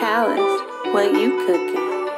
Palace, what you cooking?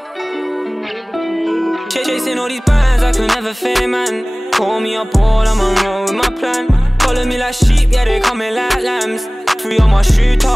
Chasing all these bands, I could never fear, man. Call me up all, I'm on roll with my plan. Follow me like sheep, yeah, they coming like lambs. Free on my shooter,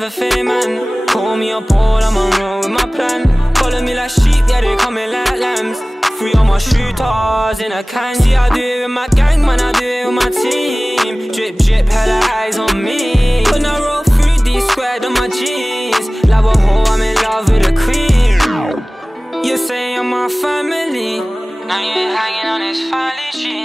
never fail, man. Call me up all, I'm on road with my plan. Follow me like sheep, yeah, they coming like lambs. Free on my shooters in a can. See, I do it with my gang, man, I do it with my team. Drip, drip, hella eyes on me. When I roll through these squared on my jeans. Like a hoe, I'm in love with a queen. You say you're my family. Now you ain't hanging on this family tree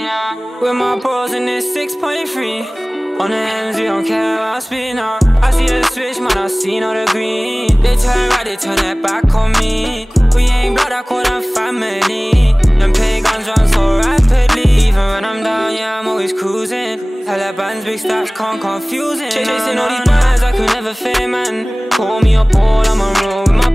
now. With my bros in this 6.3. On the ends, we don't care about speed now. I see the switch, man, I seen all the green. They turn right, they turn their back on me. We ain't blood, I call them family. Them pagans run so rapidly. Even when I'm down, yeah, I'm always cruising. Hella bands, big stacks, can't confuse it. Chasing all these bands, I could never fail, man. Call me up all, I'm on roll with my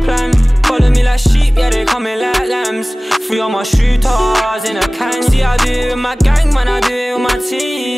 plan. Follow me like sheep, yeah, they coming like lambs. Free on my shooters in a can. See, I do it with my gang, man, I do it with my team.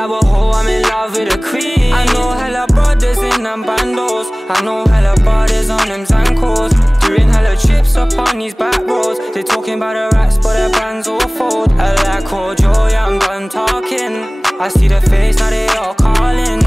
Like a hoe, I'm in love with a queen. I know hella brothers in them bandos. I know hella brothers on them Zancos. Doing hella trips up on these back roads. They talking about the rats, but their bands all fold. I like Joe, yeah, I'm done talking. I see the face, now they all calling.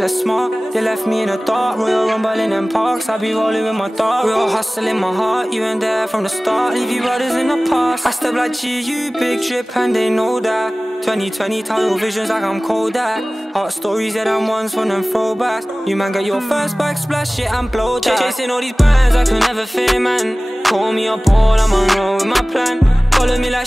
Hella smart. They left me in the dark, real rumbling in parks. I be rolling with my dog, real hustle in my heart. You ain't there from the start, leave you brothers in the past. I step like GU, big drip, and they know that. 2020 tunnel visions like I'm cold at Heart stories, yeah, them ones from them throwbacks You man got your first back splash, shit, I'm blow that Chasing all these bands, I could never fail, man Call me up all, I'm on road with my plan Follow me like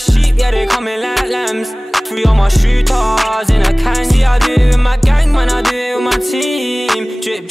sheep, yeah, they coming like lambs Free on my shooters in a can See, I do it with my gang,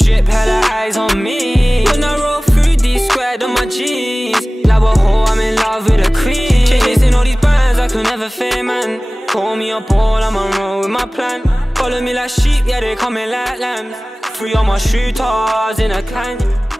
Drip, hella eyes on me. When I roll through these squared on my jeans Like a hoe, I'm in love with a queen. Chasing all these bands, I could never fail, man Call me up all, I'm on roll with my plan. Follow me like sheep, yeah, they coming like lambs. Free on my shooters in a can